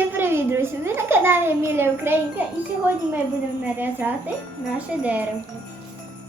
Всім привіт, друзі! Ви на каналі Емілія Українка і сьогодні ми будемо нарізати наше дерево.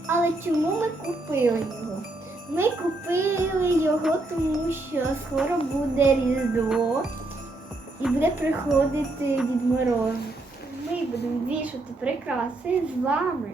Але чому ми купили його? Ми купили його, тому що скоро буде Різдво і буде приходити Дід Мороз. Ми будемо вішати прикраси з вами.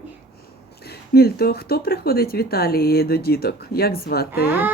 Міль, то хто приходить в Італії до діток? Як звати? А,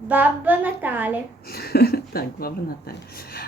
баба Наталя. Так, баба Наталя.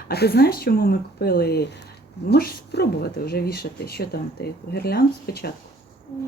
А ти знаєш, чому ми купили? Можеш спробувати вже вішати. Що там ти? Гірлянду спочатку?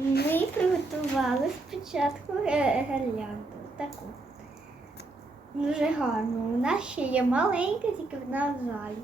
Ми приготували спочатку ге- гірлянду. Таку. Дуже гарно. У нас ще є маленька, тільки вона в залі.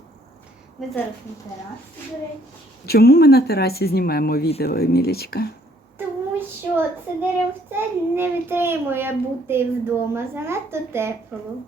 Ми зараз на терасі, до речі. Чому ми на терасі знімаємо відео, Емілічка? Тому що це деревце не витримує бути вдома, занадто тепло.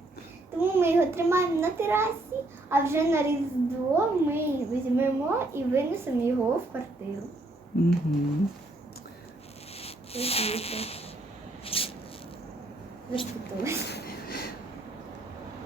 Тому ми його тримаємо на терасі, а вже на Різдво ми візьмемо і винесемо його в квартиру. Угу.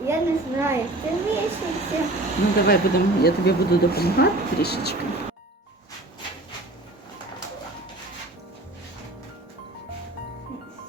Я не знаю, це вишився. Ну давай будемо, я тобі буду допомагати трішечки.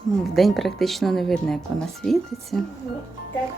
Ну, Вдень практично не видно, як вона світиться. Так.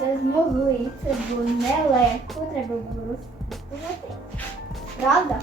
Майже змогли. Це було нелегко, треба було розпитувати. Правда?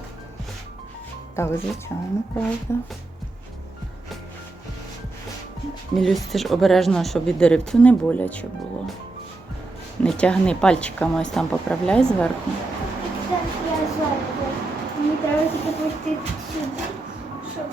Так, звичайно, правда. Мілюсь, ти ж обережно, щоб від деревцю не боляче було. Не тягни пальчиками, ось там поправляй зверху. Так, я зараз. Мені треба тільки пустити сюди, щоб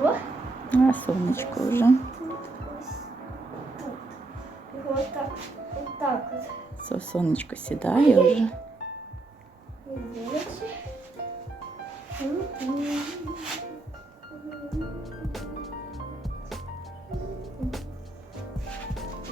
було. А сонечко вже. Отак, отак от. Со сонечко сідає вже.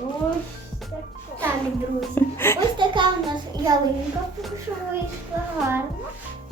Ось так. Так, друзі. Ось така у нас ялинка що вийшла гарна.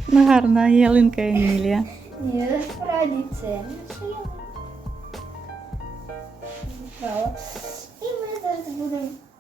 Ну, Гарна ялинка Емілія. Ні, насправді це наша ялинка.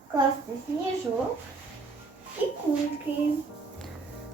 Класти сніжок і кульки.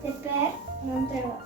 Тепер нам треба.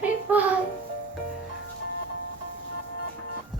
Кривай.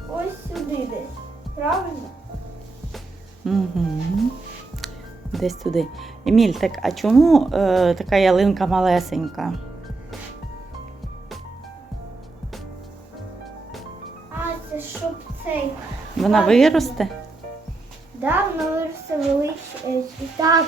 Ось сюди десь. Правильно? Угу. Десь туди. Еміль, так а чому е, така ялинка малесенька? Цей. Вона виросте? Да, вона виросте велика. І так,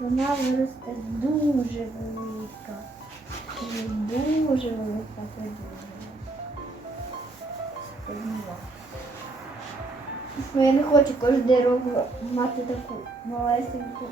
вона виросте дуже велика. Дуже велика, це дуже. Я не хочу кожен рік мати таку малесеньку.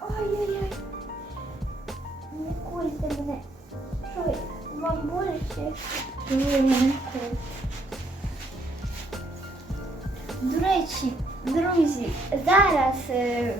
Ой-ой-ой. Не кольте мене. Що вам боляче? До речі, друзі, зараз, е,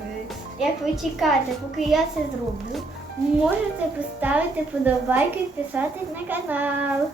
як ви чекаєте, поки я це зроблю, можете поставити подобайки і підписатись на канал.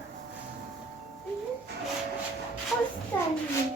Останній.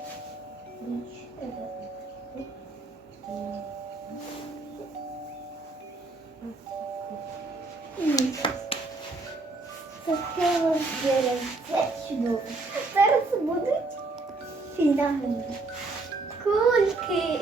Фінальні. Кульки.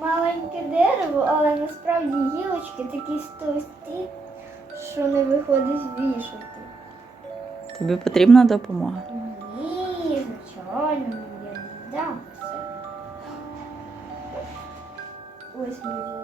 Маленьке дерево, але насправді гілочки такі товсті, що не виходить вішати. Тобі потрібна допомога. Ні, звичайно, я не дам все. Ось ми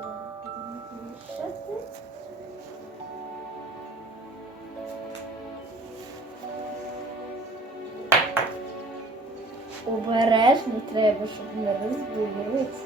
Обережно треба, щоб не розбились.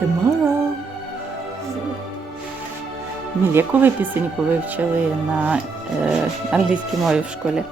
Tomorrow. Міль, яку ви пісеньку вивчили на е, англійській мові в школі?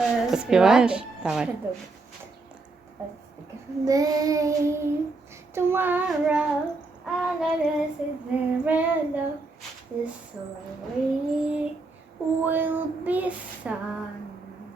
Е, Поспіваєш? співати? Давай. Добре. Day, tomorrow, I Cinderella, will be.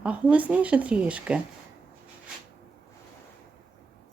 А голосніше трішки.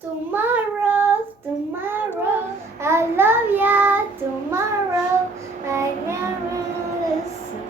Tomorrow, tomorrow, I love ya. Tomorrow, I never listen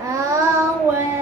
away.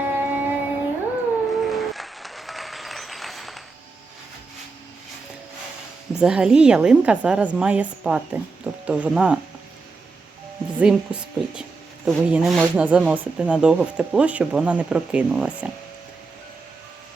Ooh. Взагалі ялинка зараз має спати. Тобто вона взимку спить. Тому її не можна заносити надовго в тепло, щоб вона не прокинулася.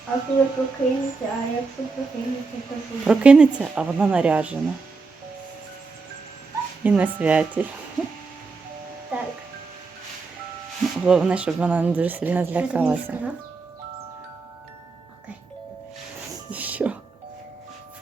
А коли прокинеться, а якщо прокинеться, то що? Прокинеться, а вона наряджена. І на святі. Так. Головне, щоб вона не дуже сильно злякалася. Окей. Що?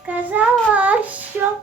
Сказала, що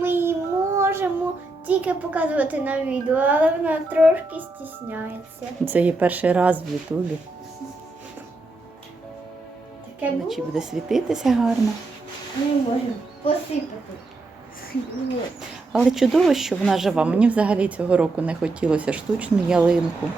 ми можемо тільки показувати на відео, але вона трошки стісняється. Це її перший раз в Ютубі. Таке Вночі було. буде світитися гарно. Ми можемо посипати. Але чудово, що вона жива. Мені взагалі цього року не хотілося штучну ялинку.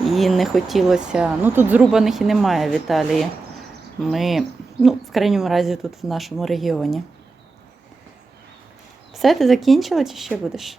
І не хотілося. Ну тут зрубаних і немає в Італії. Ми, ну, в крайньому разі, тут в нашому регіоні. Все, ти закінчила чи ще будеш?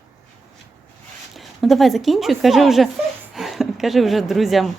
Ну давай закінчуй, кажи вже, кажи вже друзям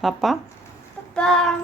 папа. Па-па!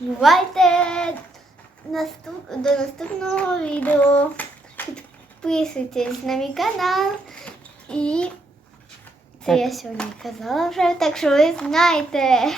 Бувайте наступ... до наступного відео. Підписуйтесь на мій канал. І це Так. я сьогодні казала вже, так що ви знаєте.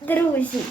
Друзі,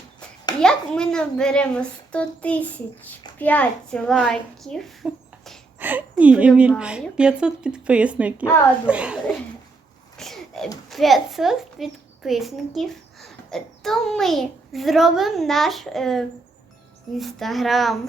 Як ми наберемо 100 тисяч 5 лайків, Ні, Еміль, 500 підписників. А, добре. 500 підписників, то ми зробимо наш е, інстаграм.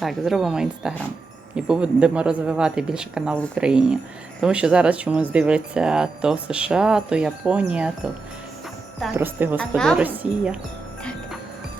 Так, зробимо інстаграм. І будемо розвивати більше канал в Україні. Тому що зараз чомусь дивляться то США, то Японія, то Так. прости господи, нам- Росія.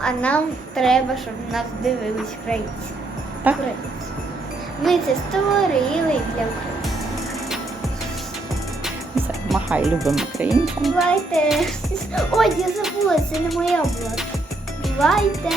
А нам треба, щоб нас дивились українці. Так? Українці. Ми це створили для України. Все, махай, любимо українцям. Бувайте. Ой, я забула, це не моя була. Бувайте.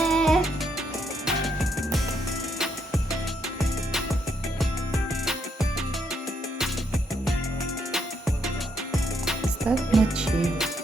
Так вночі.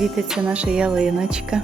Світиться наша ялиночка.